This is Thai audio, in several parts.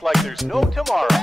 just like there's no tomorrow.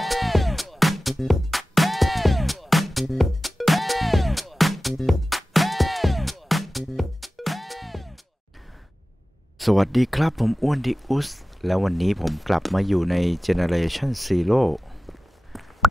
สวัสดีครับผมอ้วนดิอุส แล้ววันนี้ผมกลับมาอยู่ใน Generation Zero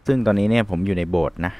ซึ่งตอนนี้เนี่ยผมอยู่ในโบสถ์นะ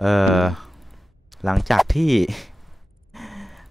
เอ่อ หลังจากที่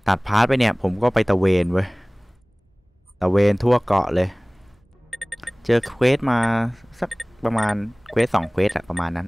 ตัด part ไปเนี่ย ผมก็ไปตระเวนเว้ย ตระเวนทั่วเกาะเลย เจอ quest มาสักประมาณ quest สอง quest อะประมาณนั้น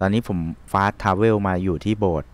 ตอนนี้ผม fast travel มาอยู่ที่โบสถ์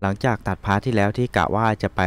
หลังจากตัด part ที่แล้วที่กะว่าจะไป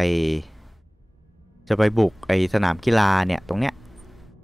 จะไปบุกไอสนามกีฬาเนี่ยตรงเนี้ย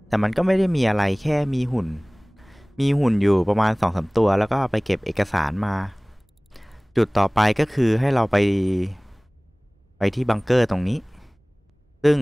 แต่มันก็ไม่ได้มีอะไรแค่มีหุ่น มีหุ่นอยู่ประมาณสองสามตัว แล้วก็ไปเก็บเอกสารมา จุดต่อไปก็คือให้เราไป ไปที่บังเกอร์ตรงนี้ ซึ่ง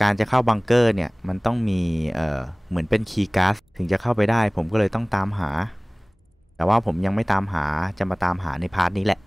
การจะเข้าบังเกอร์เนี่ยมันต้องมีเอ่อเหมือนเป็นคีย์การ์ดถึงจะเข้าไปได้ ผมก็เลยต้องตามหา แต่ว่าผมยังไม่ตามหาจะมาตามหาใน part นี้แหละ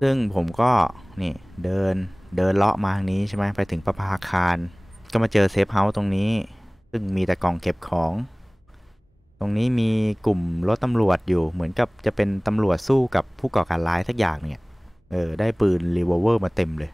ซึ่งผมก็นี่เดินเดินเลาะมาทางนี้ใช่ไหมไปถึงประภาคาร ก็มาเจอ safe house ตรงนี้ ซึ่งมีแต่กล่องเก็บของ ตรงนี้มีกลุ่มรถตำรวจอยู่เหมือนกับจะเป็นตำรวจสู้กับผู้ก่อการร้ายสักอย่างเนี่ยเออได้ปืนรีวอลเวอร์มาเต็มเลย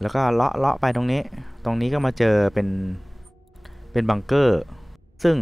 แล้วก็เลาะเลาะไปตรงนี้ ตรงนี้ก็มาเจอเป็นเป็นบังเกอร์ ซึ่ง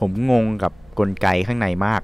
ผมงงกับกลไกข้างในมาก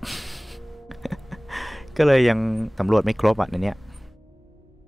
ก็เลยยังสำรวจไม่ครบอะในเนี้ย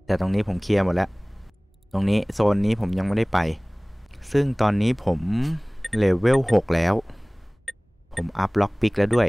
แต่ตรงนี้ผมเคลียร์หมดแล้ว ตรงนี้โซนนี้ผมยังไม่ได้ไป ซึ่งตอนนี้ผมเลเวล6แล้ว ผมอัพ lockpick แล้วด้วย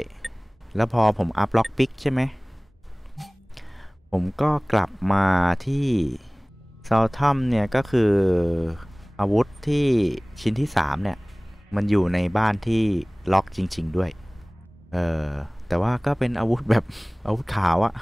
แล้วพอผมอัพล็อกปิกใช่ไหม ผมก็กลับมาที่ ซาวทัมเนี่ยก็คืออาวุธที่ชิ้นที่ 3 เนี่ย มันอยู่ในบ้านที่ล็อกจริง ๆ ด้วย เออแต่ว่าก็เป็นอาวุธแบบอาวุธขาวอะ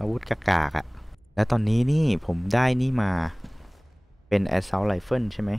อาวุธกากๆอะและตอนนี้นี่ผมได้นี่มาเป็น assault rifle ใช่ไหม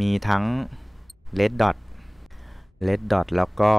มีทั้ง red dot red dot แล้วก็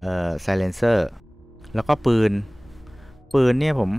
เอ่อ silencer แล้วก็ปืน ปืนเนี่ยผม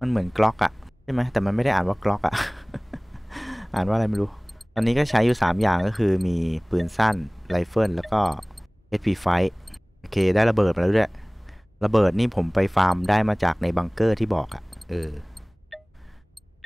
มันเหมือน Glock อะ ใช่ไหมแต่มันไม่ได้อ่านว่า Glock อะอ่านว่าอะไรไม่รู้ ตอนนี้ก็ใช้อยู่ 3 อย่างก็คือมีปืนสั้นไรเฟิลแล้วก็ HP Fight โอเค ได้ระเบิดมาแล้วด้วย ระเบิดนี่ผมไปฟาร์มได้มาจากในบังเกอร์ที่บอกอะเออ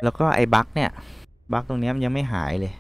แล้วก็ไอ้บั๊กเนี่ย บั๊กตรงนี้ยมันยังไม่หายเลย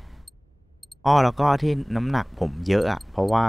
อ้อแล้วก็ที่น้ำหนักผมเยอะอะเพราะว่า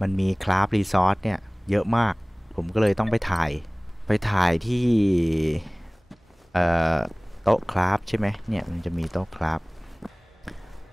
มันมีคราฟรีซอสเนี่ย เยอะมาก ผมก็เลยต้องไปถ่าย ไปถ่ายที่ โต๊ะคราฟใช่ไหมเนี่ยมันจะมีโต๊ะคราฟ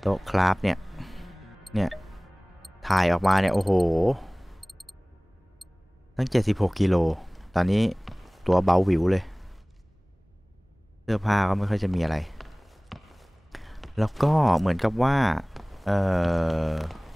โต๊ะคราฟเนี่ย เนี่ย ถ่ายออกมาเนี่ย โอ้โห ตั้ง 76กิโล ตอนนี้ตัวเบาหวิวเลย เสื้อผ้าก็ไม่ค่อยจะมีอะไร แล้วก็เหมือนกับว่า เอ่อ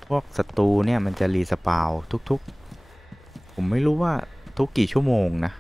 พวกศัตรูเนี่ยมันจะรีสปาวทุกๆ ผมไม่รู้ว่าทุกกี่ชั่วโมงนะ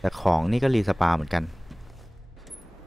แต่ของนี่ก็รีสปาวเหมือนกัน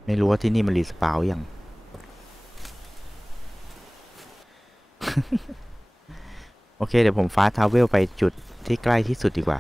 ไม่รู้ว่าที่นี่มันรีสปาวยังโอเค เดี๋ยวผม fast travel ไปจุดที่ใกล้ที่สุดดีกว่า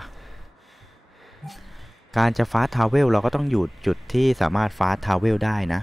การจะ fast travel เราก็ต้องอยู่จุดที่สามารถ fast travel ได้นะ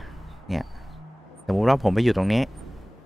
เนี่ย สมมุติว่าผมไปอยู่ตรงนี้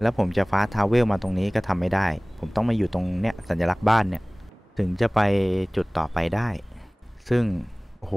แล้วผมจะ fast travel มาตรงนี้ก็ทำไม่ได้ ผมต้องมาอยู่ตรงเนี้ยสัญลักษณ์บ้านเนี่ย ถึงจะไปจุดต่อไปได้ ซึ่งโห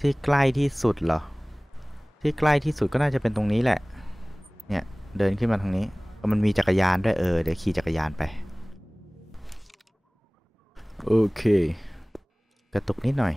ที่ใกล้ที่สุดเหรอ ที่ใกล้ที่สุดก็น่าจะเป็นตรงนี้แหละ เนี่ยเดินขึ้นมาทางนี้ มันมีจักรยานด้วยเออเดี๋ยวขี่จักรยานไปโอเค กระตุกนิดหน่อย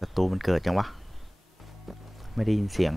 ประตูมันเกิดยังวะ ไม่ได้ยินเสียง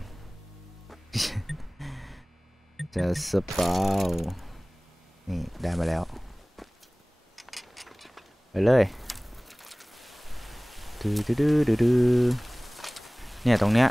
จะสปาวนี่ ได้มาแล้ว ไปเลย ดื้อดื้อดื้อๆเนี่ยตรงเนี้ย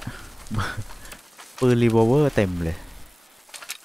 ปืนรีโวเวอร์เต็มเลย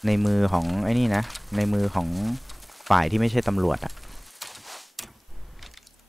ในมือของไอ้นี่นะ ในมือของฝ่ายที่ไม่ใช่ตำรวจอะ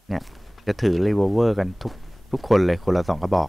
เนี่ยจะถือรีโวเวอร์กันทุกทุกคนเลยคนละสองกระบอก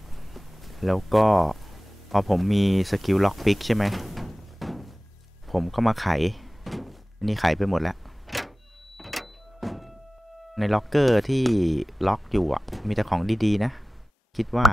แล้วก็พอผมมี skill lockpick ใช่ไหม ผมก็มาไขอันนี้ไขไปหมดแล้ว ในล็อกเกอร์ที่ล็อกอยู่อะ มีแต่ของดีๆนะ คิดว่า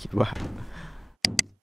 คิดว่า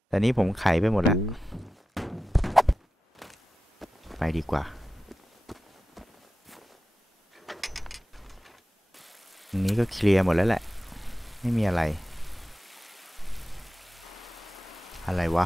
แต่นี้ผมไขไปหมดแล้ว ไปดีกว่าตรงนี้ก็เคลียร์หมดแล้วแหละ ไม่มีอะไร อะไรวะ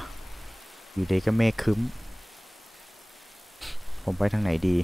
อยู่ดีก็เมฆครึ้ม ผมไปทางไหนดี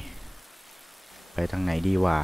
ไปทางไหนดีวะ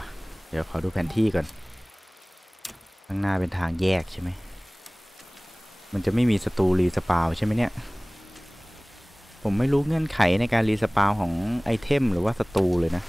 ดี๋ยวขอดูแผนที่ก่อน ข้างหน้าเป็นทางแยกใช่ไหม มันจะไม่มีศัตรู respawn ใช่ไหมเนี่ย ผมไม่รู้เงื่อนไขในการ respawn ของ item หรือว่าศัตรูเลยนะ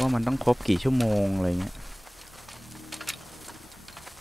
ว่ามันต้องครบกี่ชั่วโมงอะไรเงี้ย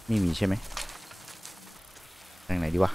ไม่มีใช่ไหมทางไหนดีวะ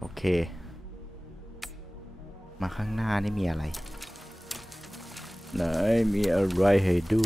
โอเค มาข้างหน้านี่มีอะไร ไหนมีอะไรให้ดู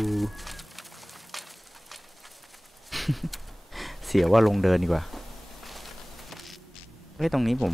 เสียว่าลงเดินดีกว่า เฮ้ย ตรงนี้ผม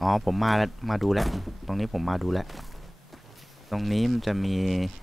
อ๋อ ผมมาแล้วมาดูแล้ว ตรงนี้ผมมาดูแล้ว ตรงนี้มันจะมี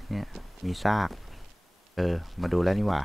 เนี่ย มีซาก เออ มาดูแล้วนี่หว่า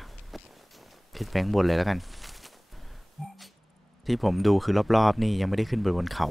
ขึ้นแปข้างบนเลยแล้วกัน ที่ผมดูคือรอบๆ นี่ยังไม่ได้ขึ้นไปบนเขา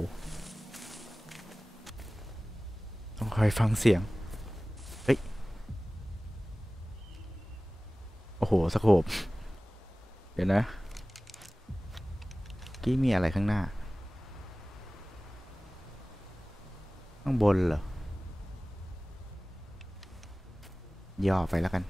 ต้องคอยฟังเสียง เฮ้ย โอ้โหสโคบเดี๋ยวนะกี้มีอะไรข้างหน้า ข้างบนเหรอย่อไปแล้วกัน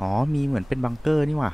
อ๋อ มีเหมือนเป็นบังเกอร์นี่หว่า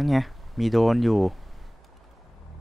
นั่นไง มีโดนอยู่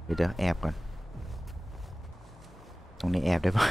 เดี๋ยวแอบก่อน ตรงนี้แอบได้ปะ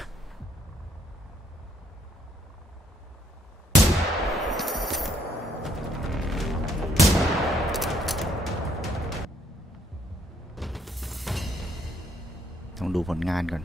ต้องดูผลงานก่อน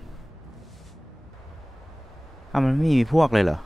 อ้ามันไม่มีพวกเลยเหรอ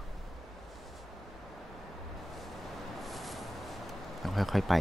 ต้องค่อยๆไป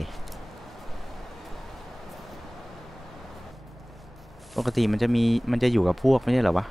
ปกติมันจะมีมันจะอยู่กับพวกไม่ใช่เหรอวะ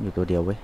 อยู่ตัวเดียวเว้ย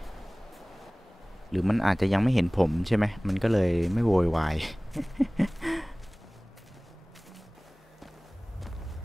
หรือมันอาจจะยังไม่เห็นผมใช่ไหม มันก็เลยไม่โวยวาย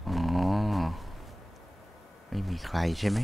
อ๋อ ไม่มีใครใช่ไหม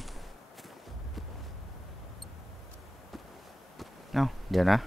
เอ้า เดี๋ยวนะ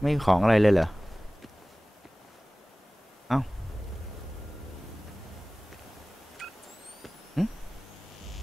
ไม่มีของอะไรเลยเหรอา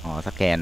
อ๋อ ส แกน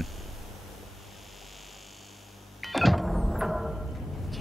โอเค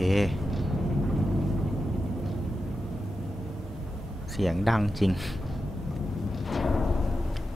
เสียงดังจริง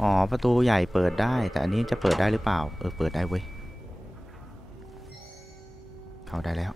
อ๋อ ประตูใหญ่เปิดได้ แต่อันนี้จะเปิดได้หรือเปล่า เออ เปิดได้เว้ย เข้าได้แล้ว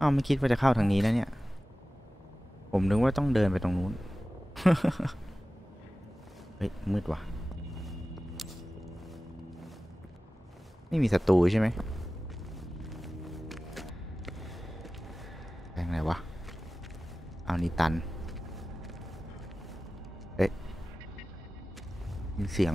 อ้าวไม่คิดว่าจะเข้าทางนี้นะเนี่ย ผมนึกว่าต้องเดินไปตรงนู้น เฮ้ย มืดว่ะ ไม่มีศัตรูใช่ไหมแรงไหนวะ เอานี่ตัน เอ๊ะมีเสียง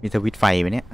มีสวิตไฟไหมเนี่ย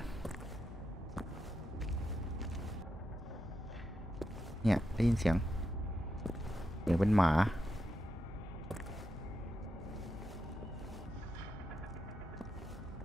เนี่ย ได้ยินเสียง เสียงเป็นหมา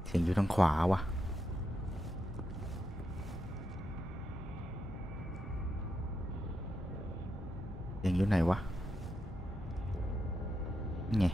เสียงอยู่ทางขวาวะ เสียงอยู่ ไหนวะนี่ไง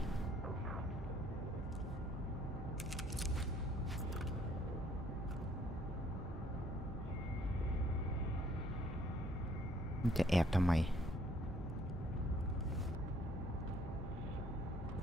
มันจะแอบทำไม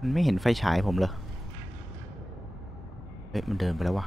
มันไม่เห็นไฟฉายผมเลยเฮ้ย มันเดินไปแล้ววะ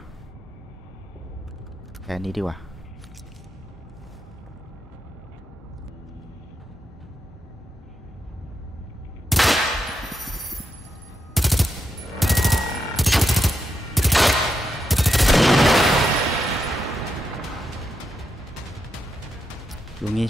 แค่นี้ดีกว่า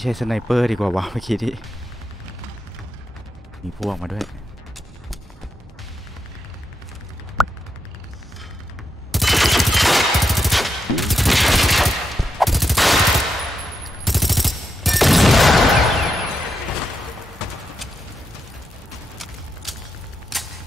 ใช้ sniper ดีกว่าวะเมื่อกี้ที่มีพวกมาด้วย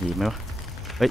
ดีไหมวะ เฮ้ย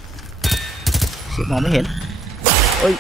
เสียมองไม่เห็น เฮ้ย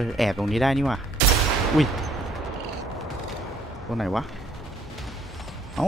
ออแอบตรงนี้ได้นี่ว่ะอุ้ยตัวไหนวะ เอา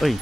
เอ้ย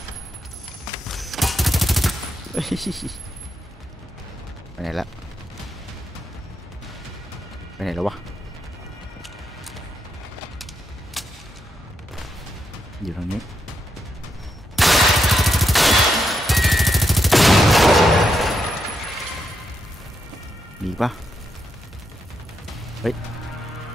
เอ้ยไปไหนละไปไหนแล้ววะ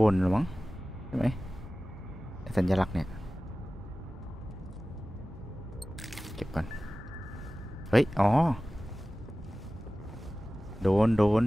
บนหรือมั้งใช่ไหมสัญลักษณ์เนี่ยเก็บก่อนเฮ้ยอ๋อโดนโดน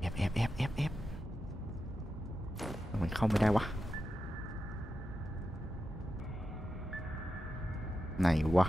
แอบแอบแอบแอบแอบทำไมเข้าไม่ได้วะไหนวะ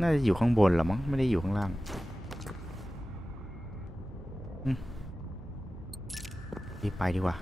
น่าจะอยู่ข้างบนหรอมั้งไม่ได้อยู่ข้างล่างรีบไปดีกว่า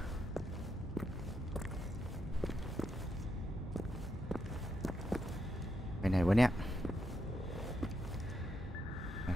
ไปไหนวะเนี่ย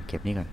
เก็บนี่ก่อน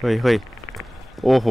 เฮ้ยเฮ้ยโอ้โห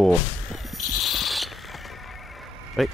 เฮ้ย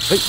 เฮ้ย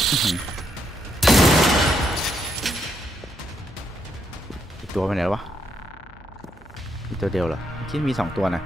อีกตัวไปไหนแล้ววะอีกตัวเดียวเหรอคิดมีสองตัวนะ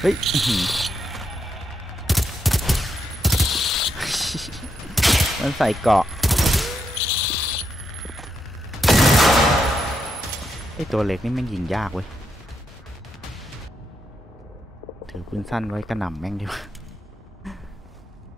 เฮ้ยมันใส่เกาะไอตัวเล็กนี่แม่งยิงยากเว้ย ถือ ปืนสั้นไว้กระหน่ำแม่งดีกว่า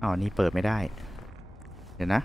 อ๋อนี่เปิดไม่ได้ เดี๋ยวนะ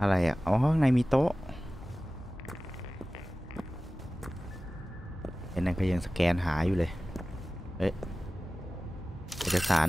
อะไรอะ อ๋อข้างในมีโต๊ะไอ้นั่นก็ยังสแกนหาอยู่เลยเฮ้ยเอกสาร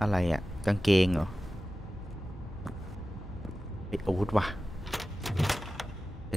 อะไรอะ กางเกงเหรอเฮ้ยอาวุธว่ะ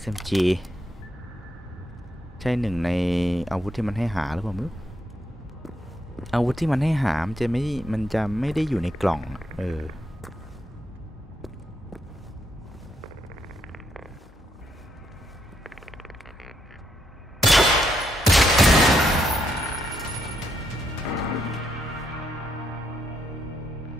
SMG ใช่หนึ่งในอาวุธที่มันให้หาหรือเปล่าม่รู้อาวุธที่มันให้หา มันจะไม่ มันจะไม่ได้อยู่ในกล่อง เออ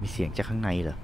มีเสียงจากข้างในเหรอ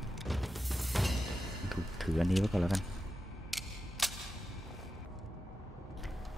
ถูกถืออันนี้ไว้ก่อนแล้วกัน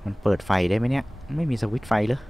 มันเปิดไฟได้ไหมเนี่ย ไม่มีสวิตช์ไฟเลย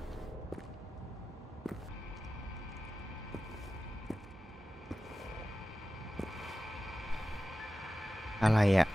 อะไรอะ่ะ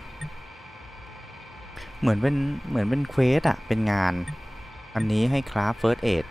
เหมือนเป็นเหมือนเป็น quest อะเป็นงาน อันนี้ให้ craft first aid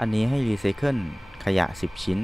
อันนี้ให้รีไซเคิลขยะ 10 ชิ้น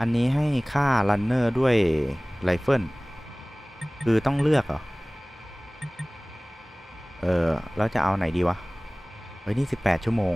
อันนี้ให้ฆ่า runner ด้วย rifle คือต้องเลือกเหรอ เออแล้วจะเอาไหนดีวะ เฮ้ย นี่18ชั่วโมง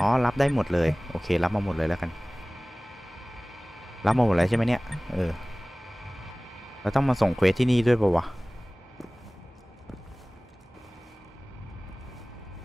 อ๋อ รับได้หมดเลย โอเค รับมาหมดเลยแล้วกัน รับมาหมดเลยใช่ไหมเนี่ย เออ เราต้องมาส่ง quest ที่นี่ด้วยปะวะ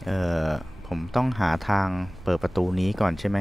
เออผมต้องหาทางเปิดประตูนี้ก่อนใช่ไหม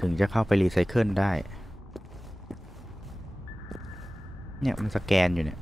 ถึงจะเข้าไปรีไซเคิลได้ เนี่ย มันสแกนอยู่เนี่ย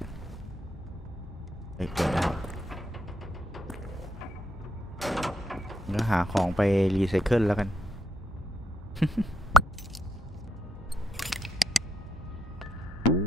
เฮ้ยเปิดได้งั้นหาของไปรีไซเคิลแล้วกัน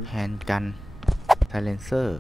handgun silencer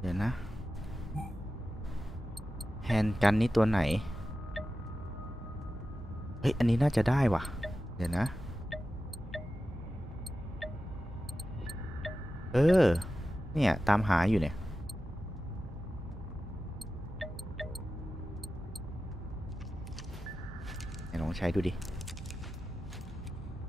เดี๋ยวนะ แฮนด์กันนี่ตัวไหน เฮ้ย อันนี้น่าจะได้ว่ะ เดี๋ยวนะ เออ เนี่ย ตามหาอยู่เนี่ยไหนลองใช้ดูดิ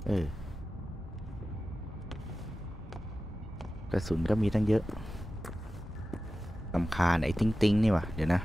เออกระสุนก็มีตั้งเยอะลำคาญไอ้ติ้งติ้งนี่วะเดี๋ยวนะ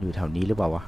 อยู่แถวนี้หรือเปล่าวะ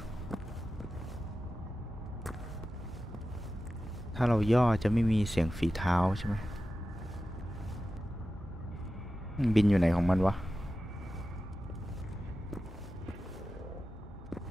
ถ้าเราย่อจะไม่มีเสียงฝีเท้าใช่ไหม บินอยู่ไหนของมันวะ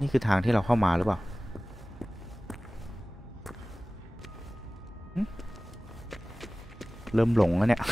นี่คือทางที่เราเข้ามาหรือเปล่าเริ่มหลงแล้วเนี่ย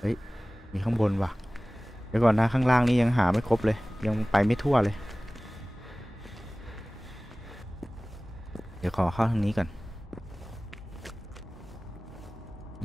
เฮ้ย มีข้างบนว่ะ เดี๋ยวก่อนนะข้างล่างนี่ยังหาไม่ครบเลย ยังไปไม่ทั่วเลย เดี๋ยวขอเข้าทางนี้ก่อน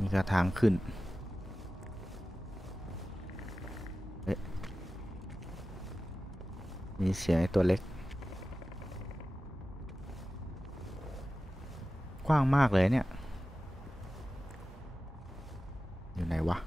นี่ก็ทางขึ้น เสียงไอ้ตัวเล็ก กว้างมากเลยเนี่ย อยู่ไหนวะ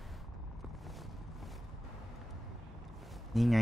นี่ไง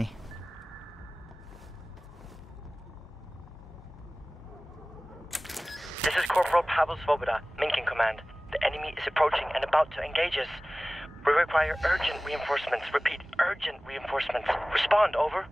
This is Corporal Pavel Svoboda, Minkin Command. The enemy is approaching and about to engage us. We require urgent reinforcements. Repeat, urgent reinforcements. Respond, over.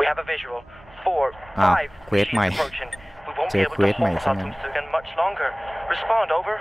We have a visual. Four, Ah, five quit machines my- approaching. We won't Say be able quit to hold my Saltum singing. Sugan much longer. Respond, over.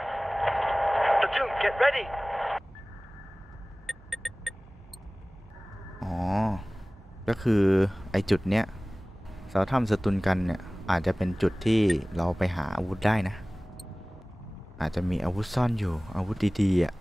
Platoon, get ready. อ๋อ ก็คือไอจุดเนี้ยเราทำสตุนกันเนี่ย อาจจะเป็นจุดที่เราไปหาอาวุธได้นะ อาจจะมีอาวุธซ่อนอยู่อาวุธดีๆอะ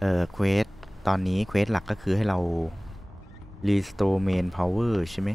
เออ quest ตอนนี้ quest หลักก็คือให้เรา restore main power ใช่ไหม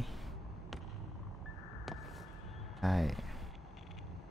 ใช่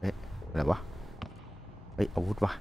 เอ๊ะอะไรวะเฮ้ยอาวุธวะ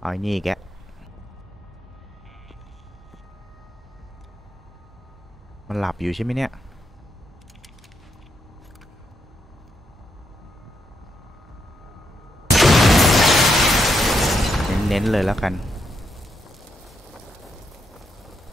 เอาไอ้นี่แกมันหลับอยู่ใช่ไหมเนี่ย เน้น ๆ เลยแล้วกัน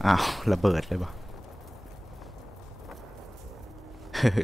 อ้าว ระเบิดเลยวะ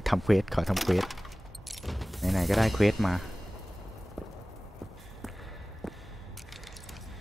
ทำ quest ขอทำ quest ไหนๆก็ได้ quest มา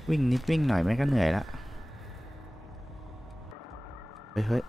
วิ่งนิดวิ่งหน่อยไม่ก็เหนื่อยละเฮ้ยเฮ้ย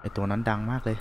ไอตัวนั้นดังมากเลย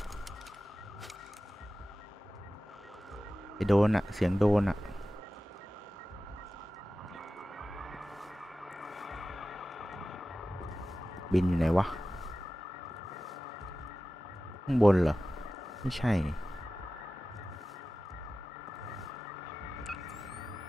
ไอโดนอะเสียงโดนอะ บินอยู่ไหนวะ ข้างบนเหรอ ไม่ใช่นี่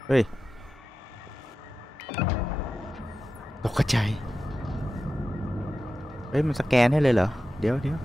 เฮ้ย ตกใจ เฮ้ย มันสแกนให้เลยเหรอ เดี๋ยวเดี๋ยว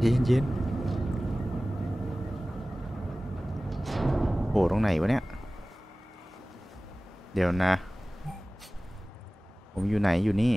เย็นเย็นโหตรงไหนวะเนี่ย เดี๋ยวนะ ผมอยู่ไหนอยู่นี่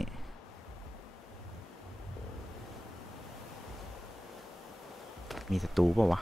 มีศัตรูเปล่าวะ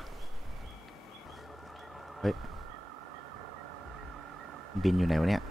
เฮ้ย บินอยู่ไหนวะเนี่ย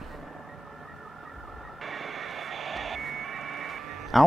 เอา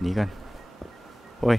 หนีก่อน โอ้ย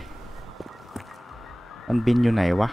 มันบินอยู่ไหนวะ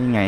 นี่ไง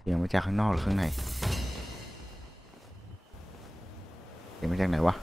เสียงมาจากข้างนอกหรือข้างในเสียงมาจากไหนวะ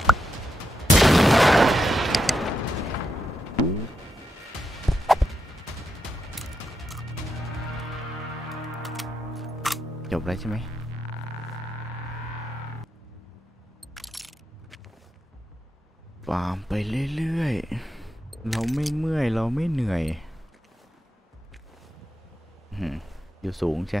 สูงใช่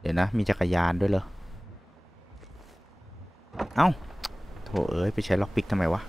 เดี๋ยวนะ มีจักรยานด้วยเหรอ เอ้า โถเอ้ย ไปใช้ล็อกปิกทำไมวะ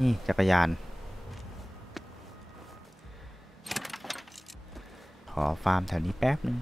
นี่ จักรยาน ขอฟาร์มแถวนี้แป๊บนึง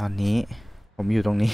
ตอนนี้ผมอยู่ตรงนี้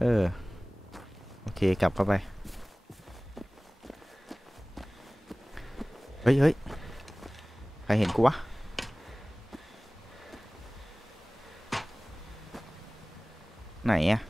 เออ โอเคกลับเข้าไป เฮ้ยเฮ้ยใครเห็นกูวะ ไหนอะ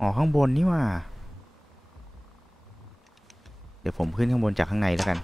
อ๋อข้างบนนี่ว่า เดี๋ยวผมขึ้นข้างบนจากข้างในแล้วกัน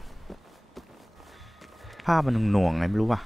ภาพมันหน่วงๆไงไม่รู้ว่ะ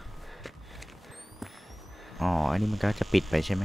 อ๋อ อันนี้มันก็จะปิดไปใช่ไหม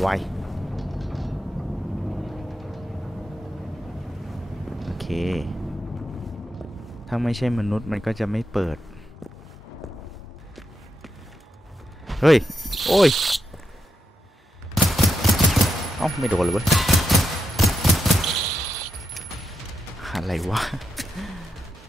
ไวโอเค ถ้าไม่ใช่มนุษย์มันก็จะไม่เปิด เฮ้ย โอ้ย เอ้า ไม่โดนเลยเว้ย อะไรวะ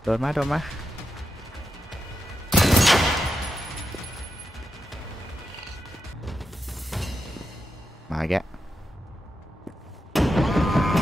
โดนมา โดนมามา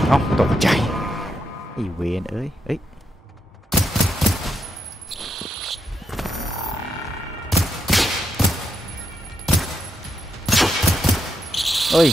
เอ้าตกใจไอเวนเอ้ยเอ้ยเอ้ย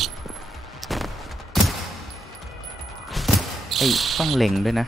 ไอ้ต้องเล็งด้วยนะ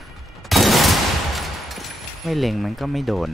ไม่เล็งมันก็ไม่โดน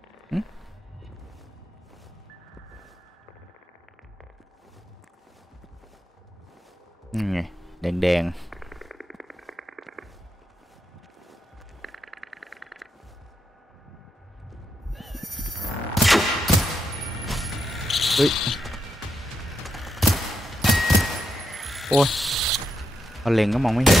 งก็มองไม่เห็น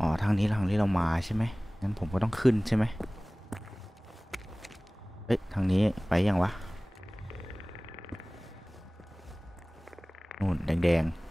อ๋อ ทางนี้ทางนี้เรามาใช่ไหมงั้นผมก็ต้องขึ้นใช่ไหมเอ้ยทางนี้ไปยังวะนู่นแดงๆ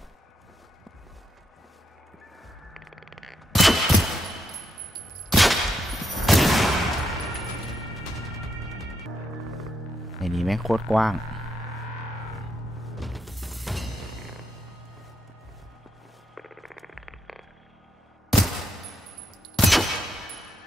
ในนี้แม่งโคตรกว้าง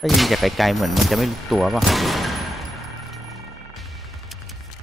ถ้ายิงจากไกลๆเหมือนมันจะไม่รู้ตัวป่ะ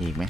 อีกไหม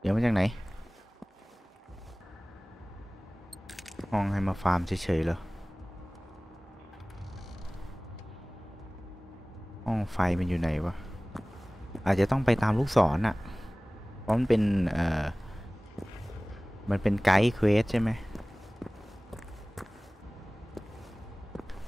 เดี๋ยวมาจากไหนห้องให้มาฟาร์มเฉยๆเหรอห้องไฟมันอยู่ไหนวะอาจจะต้องไปตามลูกศรน่ะ เพราะมันเป็นเอ่อ มันเป็น guide quest ใช่ไหม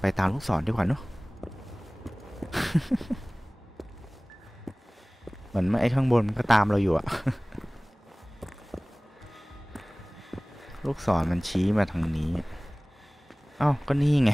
ไปตามลูกศรดีกว่าเนอะเหมือนไอ้ข้างบนมันก็ตามเราอยู่อะลูกศรมันชี้มาทางนี้เอ้าก็นี่ไง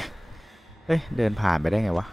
เฮ้ย เดินผ่านไปได้ไงวะ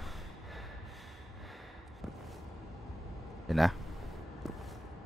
เดี๋ยวนะ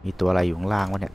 มีตัวอะไรอยู่ข้างล่างวะเนี่ย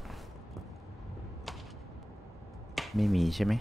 ไม่มีใช่ไหม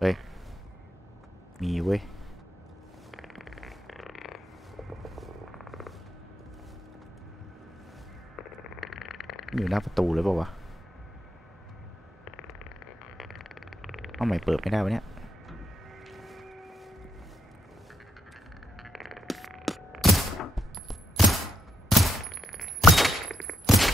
เฮ้ย มีเว้ย อยู่หน้าประตูเลยเปล่าวะเอาใหม่เปิดไม่ได้วะเนี่ย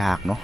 ยากเนาะ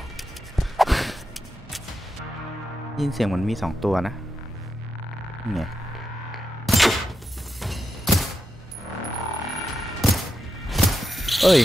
ยินเสียงเหมันมีสอง ตัวนะนี่ไงเอ้ย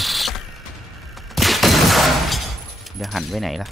เดี๋ยวหันไปไหนล่ะ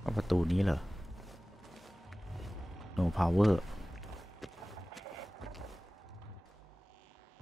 เอาประตูนี้เหรอ no power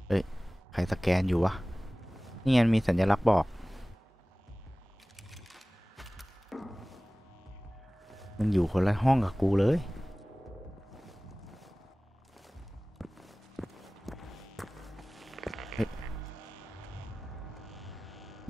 เอ้ย ใครสแกนอยู่วะ นี่ไงมันมีสัญลักษณ์บอก มันอยู่คนละห้องกับกูเลย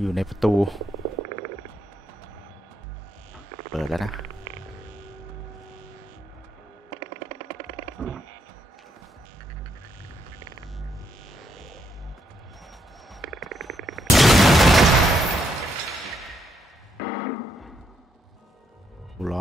อยู่ในประตู เปิดแล้วนะ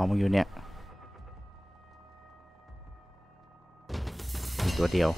มึงอยู่เนี่ยมีตัวเดียว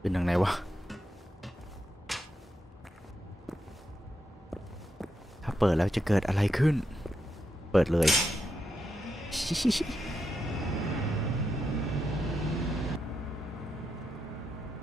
เป็นทางไหนวะถ้าเปิดแล้วจะเกิดอะไรขึ้น เปิดเลย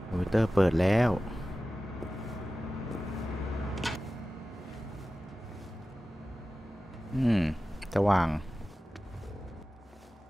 คอมพิวเตอร์เปิดแล้ว อืม สว่าง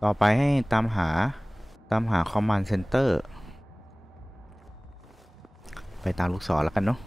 ต่อไปให้ตามหาตามหา Command Center ไปตามลูกศรแล้วกันเนาะ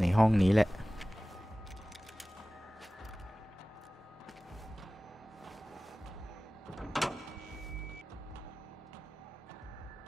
ในห้องนี้แหละ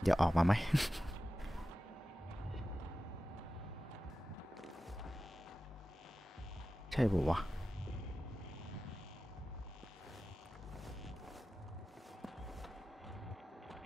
เดี๋ยวออกมาไหม ช่ป่าวะ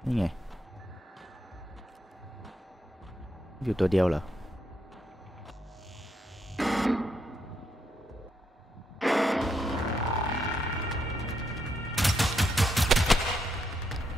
นี่ไง อยู่ตัวเดียวเหรอ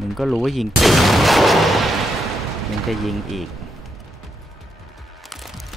มึงก็รู้ว่ายิงเก่งยังจะยิงอีก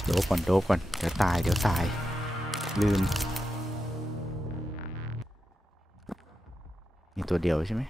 โดก่อนโดก่อน เดี๋ยวตาย เดี๋ยวตาย ลืม มีตัวเดียวใช่ไหม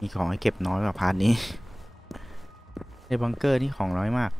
มีของให้เก็บน้อยกว่าพาร์ทนี้ ในบังเกอร์นี่ของน้อยมาก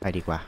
ไปดีกว่า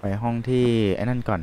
ไปห้องที่ ไอ้นั่นก่อน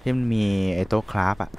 ที่มันมีไอ้โต๊ะคราฟอะ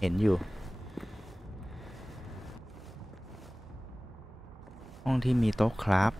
เห็นอยู่ ห้องที่มีโต๊ะคราฟ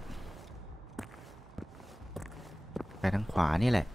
ไปทางขวานี่แหละ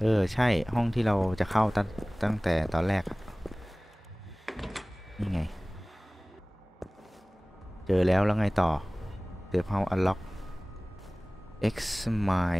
เออ ใช่ห้องที่เราจะเข้าตั้งตั้งแต่ตอนแรก นี่ไง เจอแล้วแล้วไงต่อเดี๋ยวเ u า unlock x my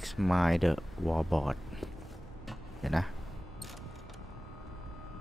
x my the wallboard เดี๋ยวนะ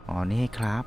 อ๋อ นี่ให้ครับ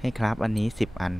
ให้ครับอันนี้สิบอัน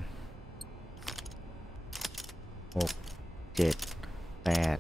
หกเจ็ดแปด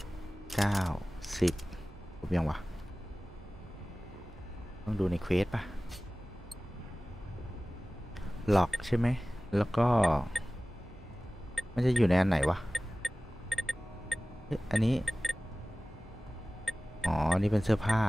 เก้าสิบครบยังวะ ต้องดูในเควสป่ะหลอกใช่ไหม แล้วก็ มันจะอยู่ในอันไหนวะอ๊ะอันนี้ อ๋อ นี่เป็นเสื้อผ้า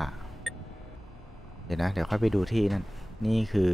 เดี๋ยวนะ เดี๋ยวค่อยไปดูที่นั่น นี่คือ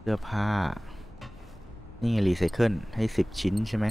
เสื้อผ้า นี่ไงรีไซเคิลให้สิบชิ้นใช่ไหม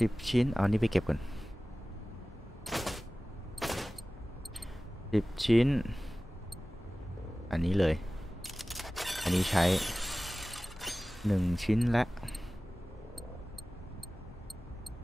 สิบชิ้น เอานี่ไปเก็บก่อนสิบชิ้น อันนี้เลย อันนี้ใช้หนึ่งชิ้นละ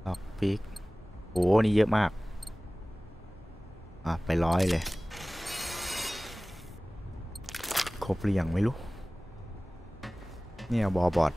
ล็อกปิกโอ้นี่เยอะมาก อะ ไปร้อยเลย ครบหรือยังไม่รู้ เนี่ย บอบอด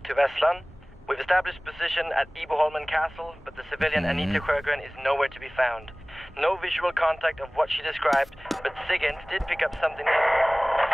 to Vestland. We've established position at Iboholmen Castle, but the civilian Anita Sjögren is nowhere to be found. No visual contact of what she described, but Sigint did pick up something.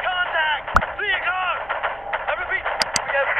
Contact! Three o'clock! I repeat, we have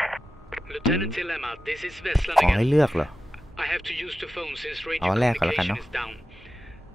Lieutenant Dilemma, this is Veslan ขอให้ again. เลือกเหรอ I have to use the phone since radio เอาแรกก่อนแล้วกัน communication เนอะ is down.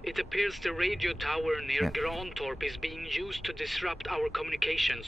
It appears the radio tower near Yeah. Grantorp is being used to disrupt our communications.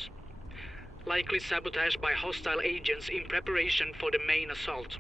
Likely sabotaged by hostile agents in preparation for the main assault.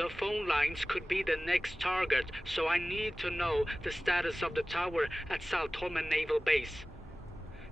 The phone lines could be the next target, so I need to know the status of the tower at Saltholmen Naval Base.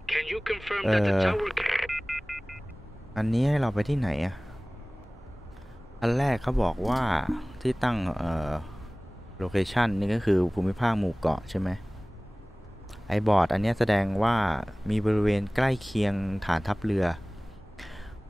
Can you confirm that the Uh, tower... อันนี้ให้เราไปที่ไหนอะอันแรกเขาบอกว่าที่ตั้งเอ่อโลเคชันนี่ก็คือภูมิภาคหมู่เกาะใช่ไหมไอบอร์ดอันเนี้ยแสดงว่ามีบริเวณใกล้เคียงฐานทัพเรือ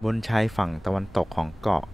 บนชายฝั่งตะวันตกของเกาะ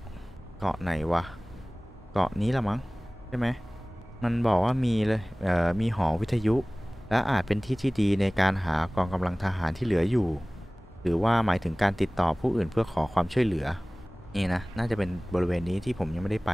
เกาะไหนวะ เกาะนี้ละมั้งใช่ไหมมันบอกว่ามีเลยเอ่อมีหอวิทยุ และอาจเป็นที่ที่ดีในการหากองกำลังทหารที่เหลืออยู่ หรือว่าหมายถึงการติดต่อผู้อื่นเพื่อขอความช่วยเหลือ นี่นะ น่าจะเป็นบริเวณนี้ที่ผมยังไม่ได้ไป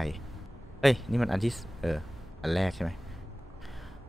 เอ้ย นี่มันอันที่เอออันแรกใช่ไหม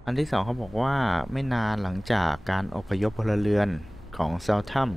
อันที่สองเขาบอกว่าไม่นานหลังจากการอพยพพลเรือนของเซลทัม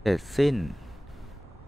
เสร็จสิ้น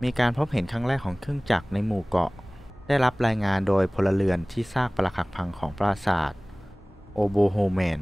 มีการพบเห็นครั้งแรกของเครื่องจักรในหมู่เกาะ ได้รับรายงานโดยพลเรือนที่ซากปรักหักพังของปราสาทโอโบโฮแมน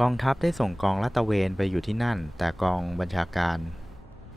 กองทัพได้ส่งกองลาดตระเวนไปอยู่ที่นั่น แต่กองบัญชาการ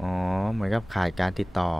อ๋อ เหมือนกับขาดการติดต่อ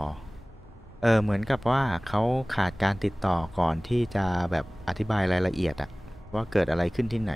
เออ เหมือนกับว่าเขาขาดการติดต่อก่อนที่จะแบบอธิบายรายละเอียดอะว่าเกิดอะไรขึ้นที่ไหน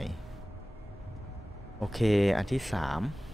โอเค อันที่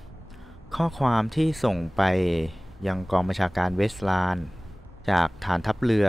3 ข้อความที่ส่งไป ยังกองบัญชาการเวสต์แลนจากฐานทัพเรือ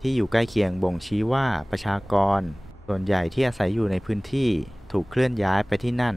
ที่อยู่ใกล้เคียงบ่งชี้ว่าประชากร ส่วนใหญ่ที่อาศัยอยู่ในพื้นที่ถูกเคลื่อนย้ายไปที่นั่น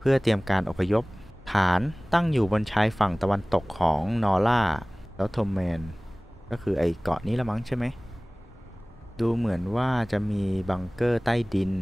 เพื่อเตรียมการอพยพ ฐานตั้งอยู่บนชายฝั่งตะวันตกของ Norra Saltholmen ก็คือไอเกาะนี้ละมั้งใช่ไหม ดูเหมือนว่าจะมีบังเกอร์ใต้ดิน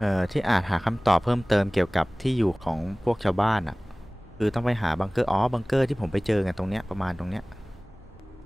เอ่อ ที่อาจหาคำตอบเพิ่มเติมเกี่ยวกับที่อยู่ของพวกชาวบ้านอะ่ะ คือต้องไปหาบังเกอร์อ๋อบังเกอร์ที่ผมไปเจอไงตรงเนี้ยประมาณตรงเนี้ย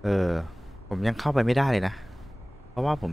เออ ผมยังเข้าไปไม่ได้เลยนะ เพราะว่าผม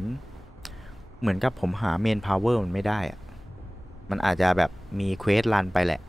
เหมือนกับผมหา main power มันไม่ได้อะมันอาจจะแบบมี quest run ไปแหละ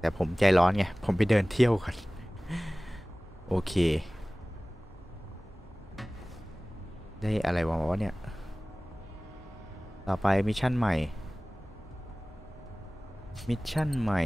แต่ผมใจร้อนไง ผมไปเดินเที่ยวก่อน โอเค ได้อะไรวะเนี่ย ต่อไป mission ใหม่ mission ใหม่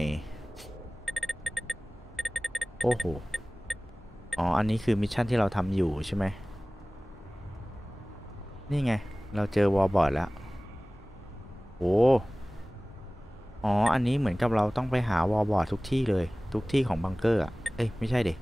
โอ้โห อ๋อ อันนี้คือ mission ที่เราทำอยู่ใช่ไหม นี่ไง เราเจอ war board แล้ว โอ้ อ๋อ อันนี้เหมือนกับเราต้องไปหา war board ทุกที่เลย ทุกที่ของบังเกอร์อะเอ้ย ไม่ใช่เด็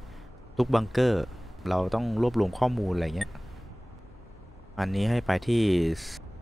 ทุกบังเกอร์ เราต้องรวบรวมข้อมูลอะไรเงี้ย อันนี้ให้ไปที่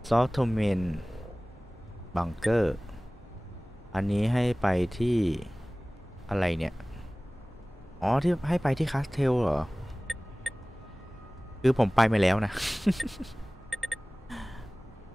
Saltholmen bunker อันนี้ให้ไปที่อะไรเนี่ย อ๋อ ที่ให้ไปที่ castle เหรอ คือผมไปมาแล้วนะ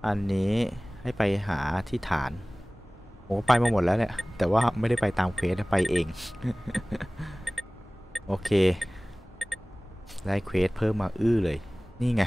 อันนี้ให้ไปหาที่ฐานโอ้ไปมาหมดแล้วเนี่ยแต่ว่าไม่ได้ไปตาม quest ไปเอง โอเค ได้ quest เพิ่มมาอื้อเลย นี่ไง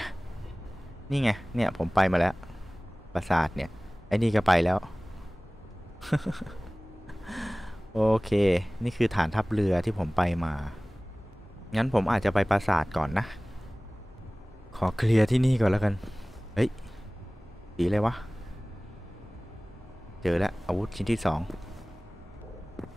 นี่ไง เนี่ยผมไปมาแล้ว ปราสาทเนี่ย ไอ้นี่ก็ไปแล้ว โอเค นี่คือฐานทัพเรือที่ผมไปมา งั้นผมอาจจะไปปราสาทก่อนนะ ขอเคลียร์ที่นี่ก่อนแล้วกัน เฮ้ย สีอะไรวะ เจอแล้วอาวุธชิ้นที่สอง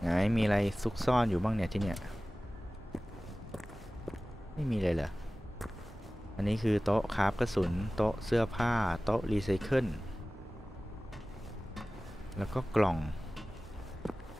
ไงมีอะไรซุกซ่อนอยู่บ้างเนี่ยที่เนี่ย ไม่มีเลยเหรอ อันนี้คือโต๊ะคราฟกระสุน โต๊ะเสื้อผ้า โต๊ะรีไซเคิล แล้วก็กล่อง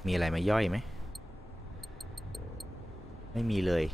มีอะไรมาย่อยไหม ไม่มีเลย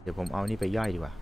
เดี๋ยวผมเอานี่ไปย่อยดีกว่า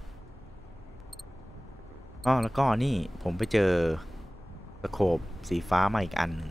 อ๋อแล้วก็นี่ผมไปเจอสโคบสีฟ้ามาอีกอันนึง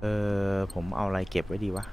เออผมเอาอะไรเก็บไว้ดีวะ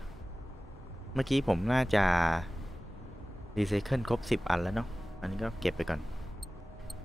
เมื่อกี้ผมน่าจะรีไซเคิลครบสิบอันแล้วเนาะ อันนี้ก็เก็บไปก่อน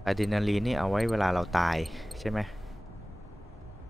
อะดรีนาลีนนี่เอาไว้เวลาเราตายใช่ไหม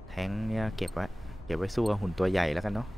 แทงเนี่ยเก็บไว้ เก็บไว้สู้กับหุ่นตัวใหญ่แล้วกันเนาะ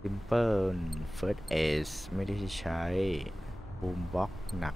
Simple First Aid ไม่ได้ใช้ Boom Box หนัก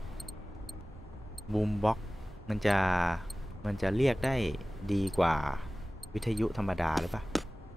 Boom Box มันจะ มันจะเรียกได้ดีกว่าวิทยุธรรมดาหรือเปล่า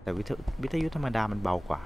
แต่วิทยุวิทยุธรรมดามันเบากว่า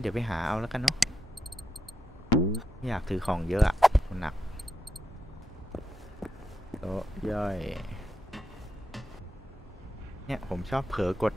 เดี๋ยวไปหาเอาแล้วกันเนาะไม่อยากถือของเยอะอะมันหนักโต๊ะย่อย เนี่ย ผมชอบเผลอกด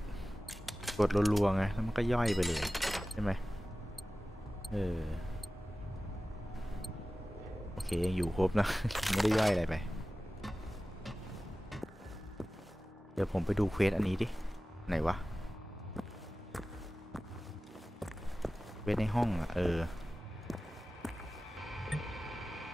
กดรัวๆไงแล้วมันก็ย่อยไปเลยใช่ไหมเออโอเคยังอยู่ครบนะไม่ได้ย่อยอะไรไป เดี๋ยวผมไปดูเควสอันนี้ดิ ไหนวะquest ในห้องอะเออ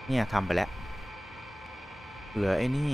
เนี่ยทำไปแล้ว เหลือไอ้นี่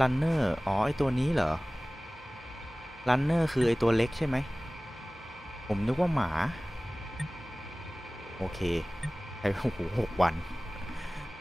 runner อ๋อ ไอตัวนี้เหรอ runner คือไอตัวเล็กใช่ไหม ผมนึกว่าหมา โอเคใช้โอ้โหหกวัน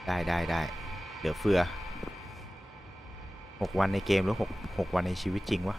ได้ได้ได้เหลือเฟือหกวันในเกมหรือหกหกวันในชีวิตจริงวะ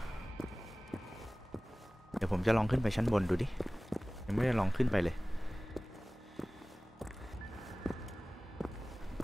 เดี๋ยวผมจะลองขึ้นไปชั้นบนดูดิ ยังไม่ได้ลองขึ้นไปเลย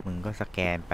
มึงก็สแกนไป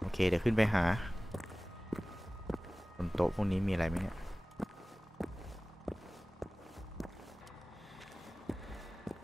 โอเค เดี๋ยวขึ้นไปหา ต๊ะพวกนี้มีอะไรไหมเนี่ย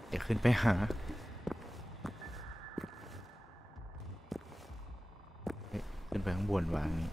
เดี๋ยวขึ้นไปหาเฮ้ยขึ้นไปข้างบนวางนี้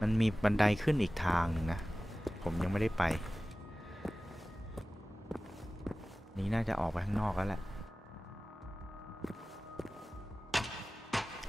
มันมีบันไดขึ้นอีกทางหนึ่งนะ ผมยังไม่ได้ไป นี้น่าจะออกไปข้างนอกแล้วแหละ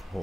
โห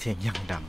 เสียงยังดัง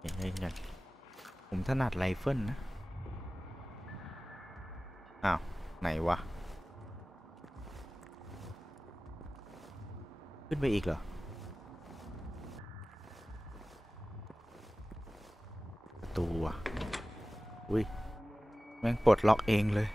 เห็นเล่นกันผมถนัดไรเฟิลนะ อ้าว ไหนวะ ขึ้นไปอีกเหรอประตูอะ อุ้ย แม่งปลดล็อกเองเลย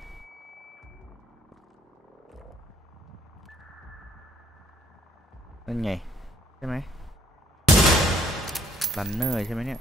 นั่นไง ใช่ไหมรันเนอร์ใช่ไหมเนี่ย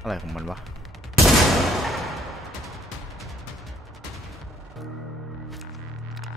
อะไรของมันวะ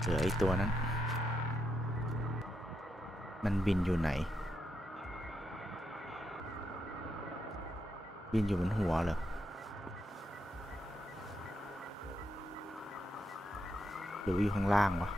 เหลือไอตัวนั้น มันบินอยู่ไหน บินอยู่บนหัวเหรอหรืออยู่ข้างล่างวะ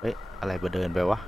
เฮ้ยอะไรมาเดินไปวะ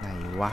ไหนวะ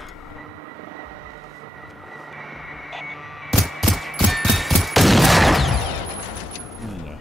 นี่ไง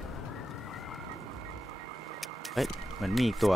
เฮ้ยเหมือนมีอีกตัว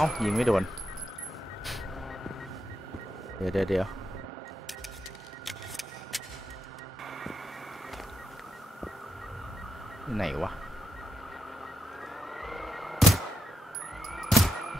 อ้ายิงไม่โดน เดี๋ยวเดี๋ยวเดี๋ยวไหนวะ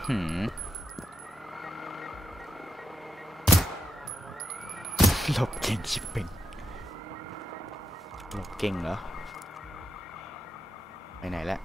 หืมหลบเก่งชิบเป็นหลบเก่งเหรอ ไปไหนแล้ว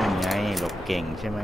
นี่ไงหลบ เก่งใช่ไหม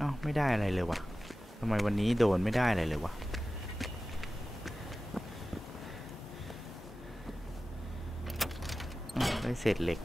อ้าไม่ได้อะไรเลยวะทำไมวันนี้โดนไม่ได้อะไรเลยวะได้เศษเหล็ก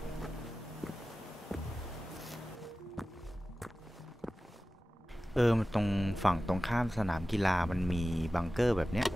เออมันตรงฝั่งตรงข้ามสนามกีฬามันมีบังเกอร์แบบเนี้ย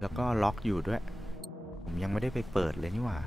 แล้วก็ล็อกอยู่ด้วย ผมยังไม่ได้ไปเปิดเลยนี่หว่า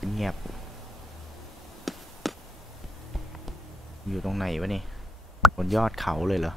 ตรเงียบ อยู่ตรงไหนวะนี่บนยอดเขาเลยเหรอ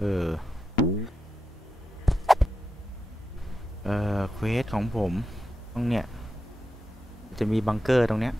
เออ เอ่อเควสของผมตรงเนี้ยจะมีบังเกอร์ตรงเนี้ย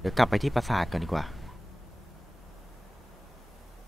เดี๋ยวกลับไปที่ปราสาทก่อนดีกว่า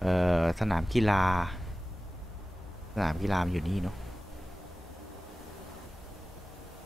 เออสนามกีฬา สนามกีฬามันอยู่นี่เนาะ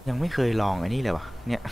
ยังไม่เคยลองอันนี้เลยวะเนี่ย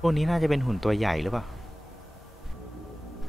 พวกนี้น่าจะเป็นหุ่นตัวใหญ่หรือเปล่า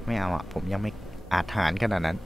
ไม่เอาอะผมยังไม่อาจหาญขนาดนั้น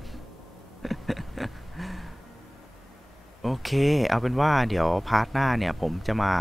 โอเค เอาเป็นว่าเดี๋ยว part หน้าเนี่ย ผมจะมา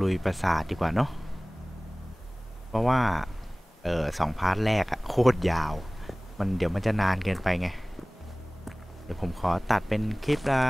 ลุยปราสาทดีกว่าเนาะ เพราะว่า เออสอง part แรกอะโคตรยาว มันเดี๋ยวมันจะนานเกินไปไง เดี๋ยวผมขอตัดเป็นคลิปละ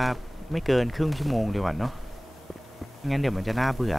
ไม่เกินครึ่งชั่วโมงดีกว่าเนาะ งั้นเดี๋ยวมันจะน่าเบื่อ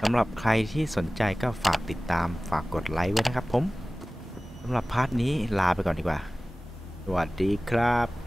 สำหรับใครที่สนใจก็ฝากติดตามฝากกดไลค์ไว้นะครับผมสำหรับพาร์ทนี้ลาไปก่อนดีกว่า สวัสดีครับ